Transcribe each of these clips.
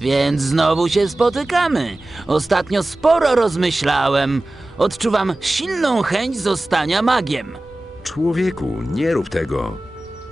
Więc znowu się spotykamy. Ostatnio sporo rozmyślałem. Odczuwam silną chęć zostania magiem. Człowieku, nie rób tego.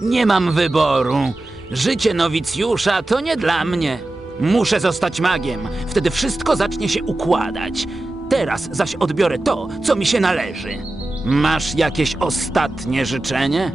Nie mam wyboru. Życie nowicjusza to nie dla mnie. Muszę zostać magiem. Wtedy wszystko zacznie się układać. Teraz zaś odbiorę to, co mi się należy. Masz jakieś ostatnie życzenie?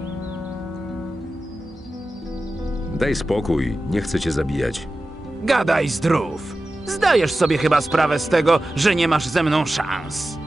Daj spokój, nie chcę cię zabijać. Gadaj zdrów. Zdajesz sobie chyba sprawę z tego, że nie masz ze mną szans.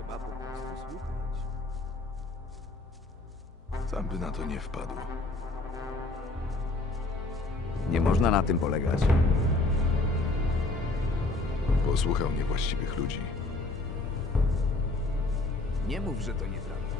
Trzeba po prostu słuchać. Sam by na to nie wpadł. Nie można na tym polegać. Posłuchał niewłaściwych ludzi. Nie mów, że to nieprawda.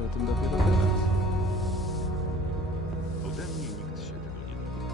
Się o tym dopiero teraz? Ode mnie nikt się tego nie dowie.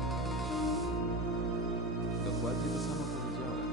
Dokładnie to samo powiedziałem.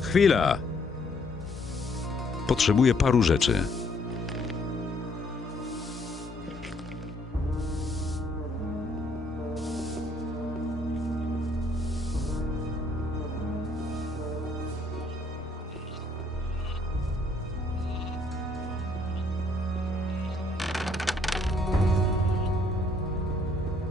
Chwila! Potrzebuję paru rzeczy.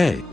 Hej!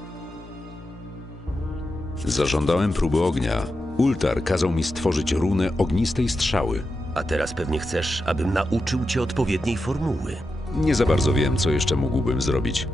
Zażądałem próby ognia. Ultar kazał mi stworzyć runę ognistej strzały. A teraz pewnie chcesz, abym nauczył cię odpowiedniej formuły. Nie za bardzo wiem, co jeszcze mógłbym zrobić.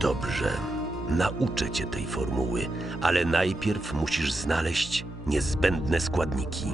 Dobrze, nauczę cię tej formuły, ale najpierw musisz znaleźć niezbędne składniki.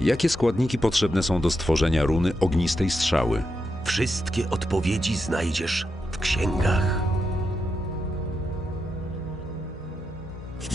Jakie składniki potrzebne są do stworzenia runy ognistej strzały? Wszystkie odpowiedzi znajdziesz w księgach.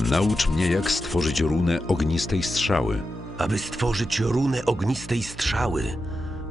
Naucz mnie, jak stworzyć runę ognistej strzały. Aby stworzyć runę ognistej strzały,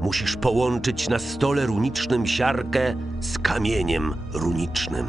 musisz połączyć na stole runicznym siarkę z kamieniem runicznym.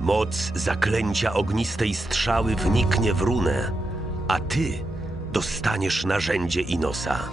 Moc zaklęcia ognistej strzały wniknie w runę, a ty dostaniesz narzędzie Inosa.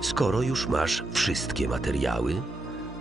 Skoro już masz wszystkie materiały,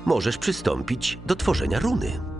możesz przystąpić do tworzenia runy.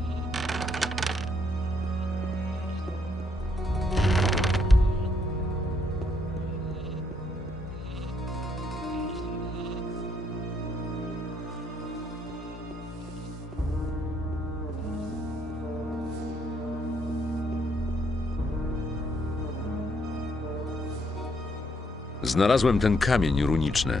Znalazłem ten kamień runiczny.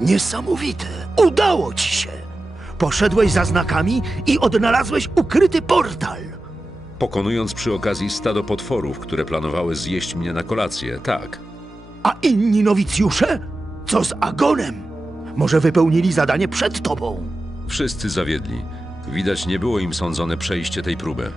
Niesamowite! Udało ci się! Poszedłeś za znakami i odnalazłeś ukryty portal. Pokonując przy okazji stado potworów, które planowały zjeść mnie na kolację, tak. A inni nowicjusze? Co z Agonem? Może wypełnili zadanie przed tobą? Wszyscy zawiedli. Widać nie było im sądzone przejście tej próby.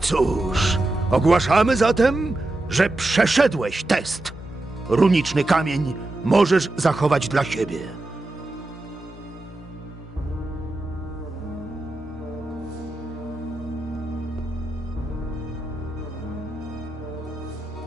Cóż, ogłaszamy zatem, że przeszedłeś test. Runiczny kamień możesz zachować dla siebie.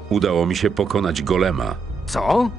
Udało mi się pokonać golema. Co?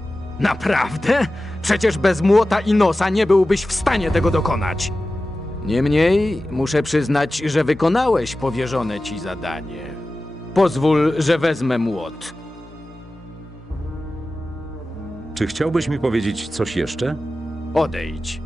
Naprawdę? Przecież bez młota i nosa nie byłbyś w stanie tego dokonać. Niemniej muszę przyznać, że wykonałeś powierzone ci zadanie. Pozwól, że wezmę młot. Czy chciałbyś mi powiedzieć coś jeszcze? Odejdź.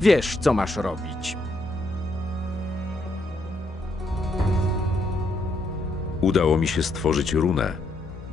Wiesz, co masz robić. Udało mi się stworzyć runę.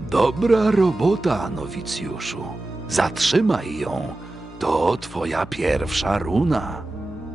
Dobra robota, nowicjuszu. Zatrzymaj ją. To twoja pierwsza runa.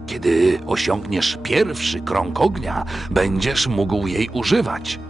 Kiedy osiągniesz pierwszy krąg ognia, będziesz mógł jej używać.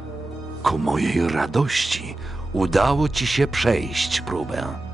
Ku mojej radości udało ci się przejść próbę.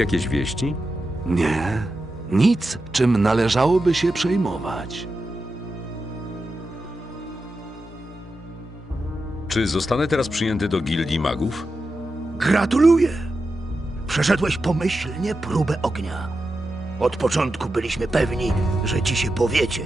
Jakieś wieści? Nie, nic, czym należałoby się przejmować. Czy zostanę teraz przyjęty do gildii magów? Gratuluję! Przeszedłeś pomyślnie próbę ognia. Od początku byliśmy pewni, że ci się powiedzie.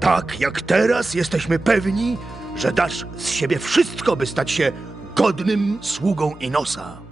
Tak jak teraz jesteśmy pewni, że dasz z siebie wszystko, by stać się godnym sługą Inosa.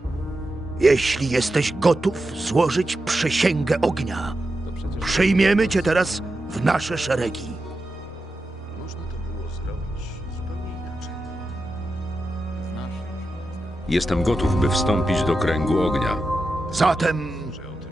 Jeśli jesteś gotów złożyć przysięgę ognia, przyjmiemy cię teraz w nasze szeregi. Jestem gotów, by wstąpić do kręgu ognia. Zatem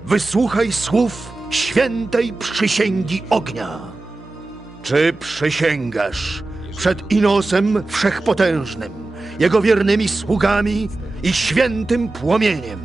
wysłuchaj słów świętej przysięgi ognia. Czy przysięgasz przed Inosem Wszechpotężnym, jego wiernymi sługami i świętym płomieniem,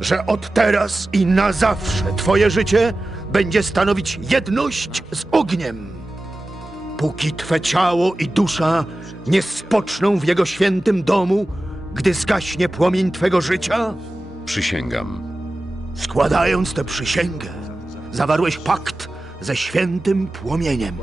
że od teraz i na zawsze twoje życie będzie stanowić jedność z ogniem? Póki twe ciało i dusza nie spoczną w jego świętym domu, gdy zgaśnie płomień twego życia? Przysięgam. Składając tę przysięgę, zawarłeś pakt ze świętym płomieniem.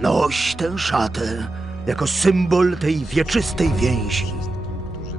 Noś tę szatę jako symbol tej wieczystej więzi.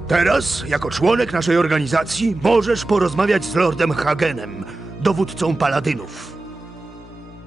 Teraz, jako członek naszej organizacji, możesz porozmawiać z Lordem Hagenem, dowódcą paladynów.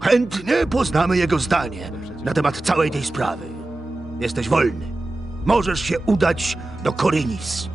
Chętnie poznamy jego zdanie na temat całej tej sprawy. Jesteś wolny. Możesz się udać do Korynis.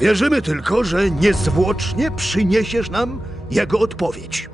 Wierzymy tylko, że niezwłocznie przyniesiesz nam jego odpowiedź.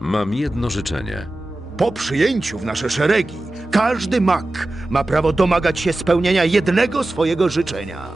Mam jedno życzenie. Po przyjęciu w nasze szeregi, każdy mag ma prawo domagać się spełnienia jednego swojego życzenia.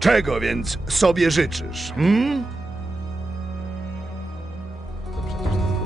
Czego więc sobie życzysz? Hmm?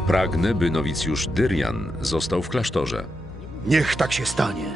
Pragnę, by nowicjusz Dyrian został w klasztorze. Niech tak się stanie.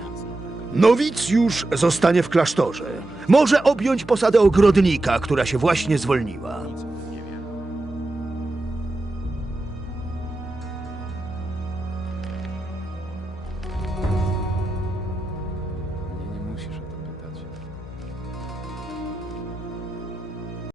Nowicjusz zostanie w klasztorze. Może objąć posadę ogrodnika, która się właśnie zwolniła.